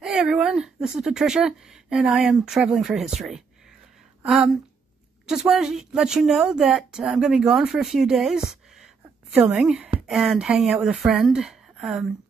Hey everyone, this is Patricia, and I am traveling for history. Um, just wanted to let you know that I'm going to be gone for a few days filming and hanging out with a friend. Um,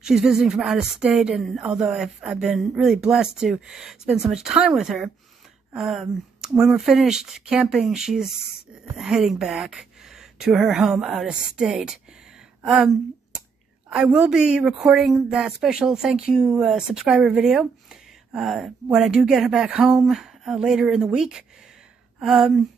she's visiting from out of state, and although I've, I've been really blessed to spend so much time with her, um, when we're finished camping, she's heading back to her home out of state. Um, I will be recording that special thank you uh, subscriber video uh, when I do get back home uh, later in the week. Um,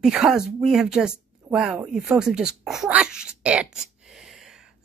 because we have just, wow, you folks have just crushed it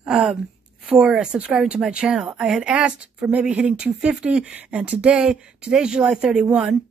um, for uh, subscribing to my channel. I had asked for maybe hitting 250, and today, today's July 31.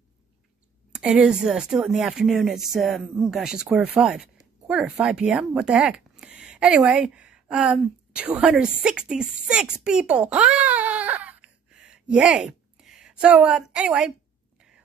It is uh, still in the afternoon. It's, um, oh gosh, it's quarter five. Quarter, 5 p.m.? What the heck? Anyway, um, 266 people. Ah! Yay. So, uh, anyway,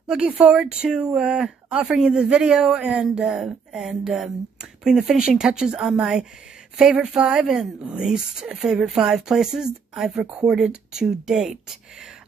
looking forward to uh, offering you the video and uh, and um, putting the finishing touches on my favorite five and least favorite five places I've recorded to date.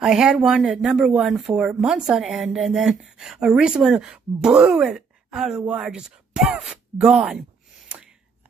I had one at number one for months on end, and then a recent one blew it out of the water, just poof, gone.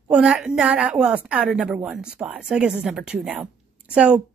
Well, not, not, out, well, out of number one spot. So I guess it's number two now. So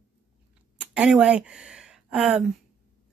anyway, um,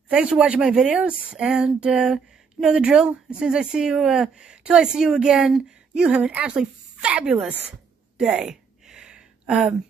thanks for watching my videos and, uh, you know the drill. As soon as I see you, uh, till I see you again, you have an absolutely fabulous day. Um,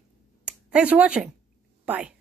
thanks for watching. Bye.